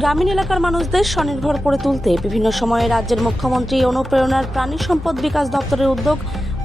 গ্রামীণ এলাকার মানুষদের স্বনির্ভর করে তুলতে বিভিন্ন সময়ে রাজ্যের মুখ্যমন্ত্রী অনুপ্রেরণার প্রাণী সম্পদ বিকাশ দপ্তরের উদ্যোগ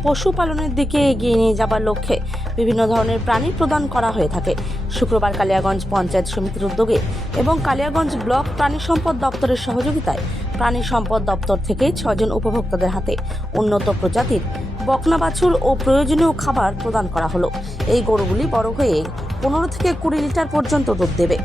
পশুপালনের দিকে এগিয়ে নিয়ে যাবার লক্ষ্যে বিভিন্ন ধরনের প্রাণী প্রদান করা হয়ে থাকে। শুক্রবার কালিয়াগঞ্জ পঞ্চায়েত সমিতির উদ্যোগে এবং কালিয়াগঞ্জ ব্লক প্রাণী সম্পদ দপ্তরের সহযোগিতায় প্রাণী সম্পদ দপ্তর থেকে ছয়জন উপভোক্তাদের হাতে উন্নত প্রজাতির বকনা বাছুর ও প্রয়োজনীয় খাবার প্রদান করা হলো। এই গরুগুলি বড় হয়ে পনেরো থেকে কুড়ি লিটার পর্যন্ত দুধ দেবে।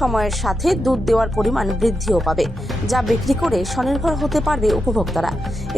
সময়ের সাথে দুধ দেওয়ার পরিমাণ বৃদ্ধিও পাবে যা বিক্রি করে স্বনির্ভর হতে পারবে উপভোক্তারা।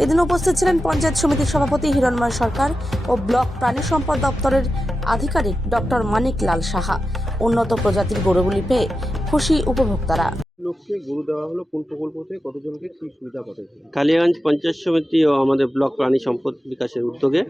এদিন উপস্থিত ছিলেন পঞ্চায়েত সমিতির সভাপতি হিরণময় সরকার ও ব্লক প্রাণী সম্পদ দপ্তরের আধিকারিক ডক্টর মানিক লাল সাহা। উন্নত প্রজাতির গরুগুলি পেয়ে খুশি উপভোক্তারা। লোককে গরু দেওয়া হলো কোন প্রকল্প থেকে কতজনকে কি সুবিধা পাঠাচ্ছে কালিয়াগঞ্জ পঞ্চায়েত সমিতি ও আমাদের ব্লক প্রাণী সম্পদ বিকাশের উদ্যোগে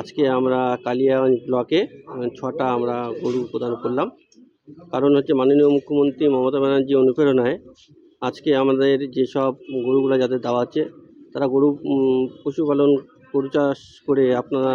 আজকে আমরা কালিয়াগঞ্জ ব্লকে ছটা আমরা গরু প্রদান করলাম। কারণ হচ্ছে মাননীয় মুখ্যমন্ত্রী মমতা ব্যানার্জি অনুপ্রেরণায় আজকে আমাদের যেসব গরুগুলো যাদের দেওয়া আছে, তারা গরু পশুপালন গরু চাষ করে আপনারা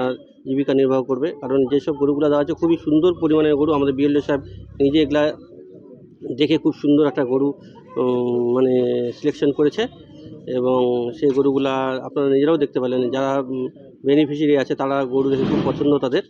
জীবিকা নির্বাহ করবে। কারণ যেসব গরুগুলো দেওয়া আছে, খুবই সুন্দর পরিমাণের গরু আমাদের বিএলও সাহেব নিজে এগুলা দেখে খুব সুন্দর একটা গরু মানে সিলেকশন করেছে এবং সেই গরুগুলা আপনারা নিজেরাও দেখতে পেলেন। যারা বেনিফিশিয়ারি আছে, তারা গরু দেখে খুব পছন্দ তাদের।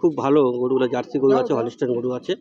খুব ভালো গরুগুলো জার্সি গরু আছে হলিস্টান গরু আছে।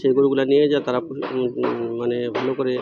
সেই গরুগুলা নিয়ে যা তারা মানে ভালো করে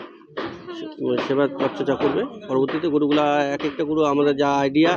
সেবা চর্চা করবে। পরবর্তীতে গরুগুলা এক একটা গরু আমাদের যা আইডিয়া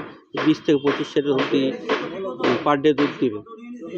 বিশ থেকে পঁচিশ সেটা অবধি পার ডে দুধ দিবে।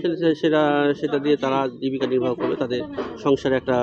সেটা সেটা সেটা দিয়ে তারা জীবিকা নির্বাহ করবে তাদের সংসারে একটা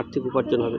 আর্থিক উপার্জন হবে।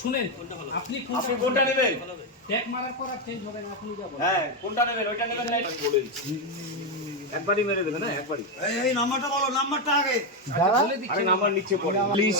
শুনেন আপনি আপনি কোনটা নেবেন? ট্যাগ মারার পর আর চেঞ্জ হবে না আপনি যা হ্যাঁ কোনটা নেবেন ওইটা নেবেন না বলে দিচ্ছি। একবারই মেরে দেবেন হ্যাঁ একবারই। বলে দিচ্ছি আরে নাম্বার নিচ্ছে পরে প্লিজ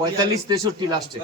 পঁয়তাল্লিশ তেষট্টি লাস্টে।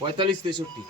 পঁয়তাল্লিশ তেষট্টি।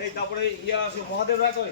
এই তারপরে ইয়া আছে মহাদেব রায় কই?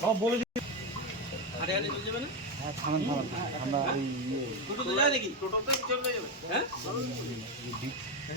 সব বলে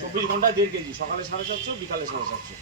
চব্বিশ ঘণ্টা দেড় কেজি সকালে সাড়ে সাতশো বিকালে সাড়ে সাতশো।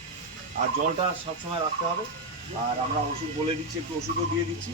আর জলটা সবসময় রাখতে হবে। আর আমরা ওষুধ বলে দিচ্ছি একটু ওষুধও দিয়ে দিচ্ছি।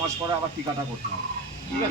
মাস পরে আবার টিকাটা করতে হবে। ঠিক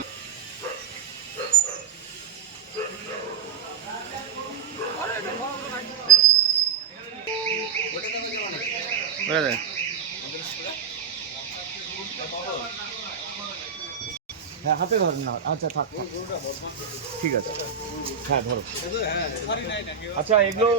আছে হ্যাঁ হাতে ধরেন না। আচ্ছা থাক। ঠিক আছে। হ্যাঁ ধরো। আচ্ছা এগুলো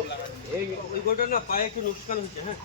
এই ওই গরুটা না পায়ে একটু নুকসান হচ্ছে হ্যাঁ?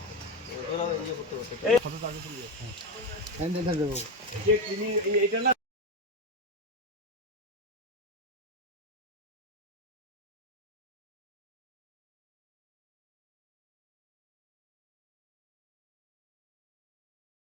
ওরা ইয়ে করতে পারছে। যে তুমি এইটা এটা না